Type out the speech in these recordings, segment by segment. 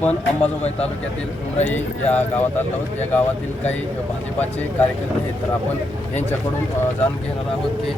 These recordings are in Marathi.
आपण अंबाजोगाई तालुक्यातील उमराई या गावात आलो आहोत. या गावातील काही भाजपाचे कार्यकर्ते आहेत. तर आपण यांच्याकडून जाणून घेणार आहोत की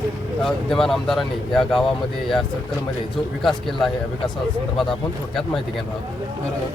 विद्यमान आमदारांनी या गावामध्ये या सर्कलमध्ये जो विकास केला आहे या विकासासंदर्भात आपण थोडक्यात माहिती घेणार आहोत. तर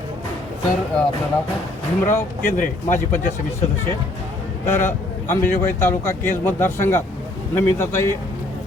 सर आपलं नाव? भीमराव केंद्रे माजी पंचायत समिती सदस्य. तर अंबाजोगाई तालुका केज मतदारसंघात नमिताताई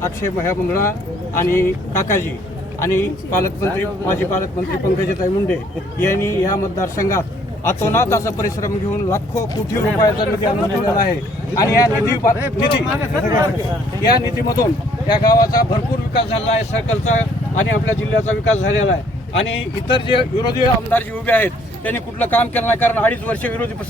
अक्षय मह्या मुंदळा आणि काकाजी आणि पालकमंत्री माजी पालकमंत्री पंकजाताई मुंडे यांनी या मतदारसंघात अतोनात असा परिश्रम घेऊन लाखो कोटी रुपयाचा निधी आणून दिलेला आहे. आणि या निधी निधी या निधीमधून या गावाचा भरपूर विकास झाला आहे सर्कलचा आणि आपल्या जिल्ह्याचा विकास झालेला आहे. आणि इतर जे विरोधी आमदार जे उभे आहेत त्यांनी कुठलं काम केलं नाही कारण अडीच वर्ष विरोधी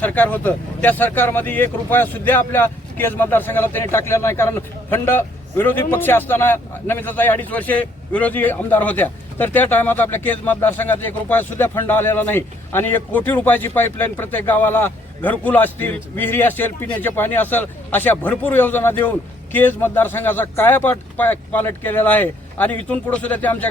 सरकार होतं. त्या सरकारमध्ये एक रुपया सुद्धा आपल्या केज मतदारसंघाला त्यांनी टाकलेला नाही कारण फंड विरोधी पक्ष असताना नमिताताई अडीच वर्षे विरोधी आमदार होत्या. तर त्या टायमात आपल्या केज मतदारसंघात एक रुपया सुद्धा फंड आलेला नाही. आणि एक कोटी रुपयाची पाईपलाईन प्रत्येक गावाला घरकुल असतील विहिरी असेल पिण्याचे पाणी असेल अशा भरपूर योजना देऊन केज मतदारसंघाचा कायापाट पा पालट केलेला आहे. आणि इथून पुढे सुद्धा ते आमच्या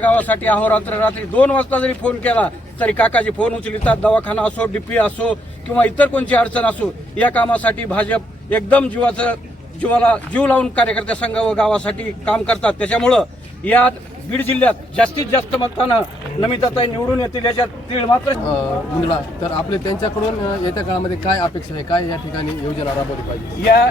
गावासाठी अहोरात्र रात्री दोन वाजता जरी फोन केला तरी काकाजी फोन उचलितात दवाखाना असो डीपी असो किंवा इतर कोणची अडचण असो या कामासाठी भाजप एकदम जीवाचं जीवाला जीव लावून कार्यकर्ते संघ व गावासाठी काम करतात. त्याच्यामुळं या बीड जिल्ह्यात जास्तीत जास्त मतानं नमिताताई निवडून येतील याच्यात तीळ मात्र मुंदडा तर आपले त्यांच्याकडून येत्या काळामध्ये काय अपेक्षा आहे? काय या ठिकाणी योजना राबवली पाहिजे? या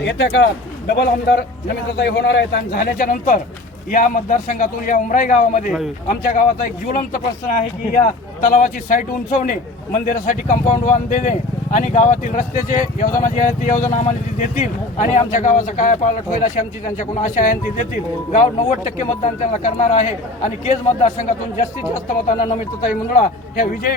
येत्या काळात डबल आमदार नमिताताई होणार आहेत आणि झाल्याच्यानंतर या मतदारसंघातून या उमराई गावामध्ये आमच्या गावाचा एक ज्वलंत प्रश्न आहे की या तलावाची साईट उंचवणे मंदिरासाठी कंपाऊंड वाहन देणे आणि गावातील रस्त्याचे योजना जी आहे ती योजना आम्हाला ती देतील. आणि आमच्या गावाचा काय पालट होईल अशी आमची त्यांच्याकडून आशा आहे आणि ती देतील. गाव नव्वद टक्के मतदान त्यांना करणार आहे. आणि केज मतदारसंघातून जास्तीत जास्त मतांना नमिताताई मुंदळा ह्या विजयी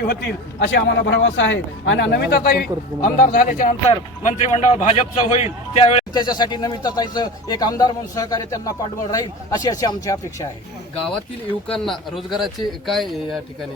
होतील अशी आम्हाला भरवसा आहे. आणि नमिताताई आमदार झाल्याच्यानंतर मंत्रिमंडळ भाजपचं होईल त्यावेळी त्याच्यासाठी नमिताताईचं एक आमदार म्हणून सहकार्य त्यांना पाठबळ राहील अशी अशी आमची अपेक्षा आहे गावातील युवकांना रोजगाराचे काय या ठिकाणी?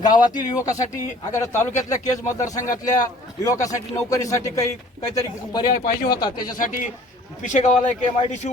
गावातील युवकासाठी अगर तालुक्यातल्या केज मतदारसंघातल्या युवकासाठी नोकरीसाठी काही काहीतरी पर्याय पाहिजे होता त्याच्यासाठी पिशेगावाला एक एम आय डी सी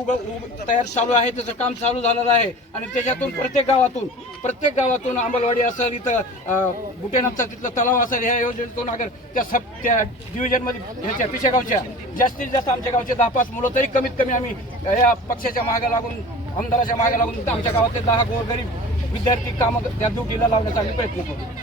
तयार चालू आहे त्याचं काम चालू झालेलं आहे. आणि त्याच्यातून प्रत्येक गावातून प्रत्येक गावातून अंबलवाडी असेल इथं बुटेनाथचा तिथलं तलाव असेल ह्या योजनेतून अगर त्या सब त्या डिव्हिजनमध्ये ह्याच्या पिशेगावच्या जास्तीत जास्त आमच्या गावचे दहा पाच मुलं तरी कमीत कमी आम्ही या पक्षाच्या मागे लागून आमदाराच्या मागे लागून आमच्या गावातले दहा गोरगरीब विद्यार्थी कामं त्या ड्युटीला लावण्याचा आम्ही प्रयत्न करू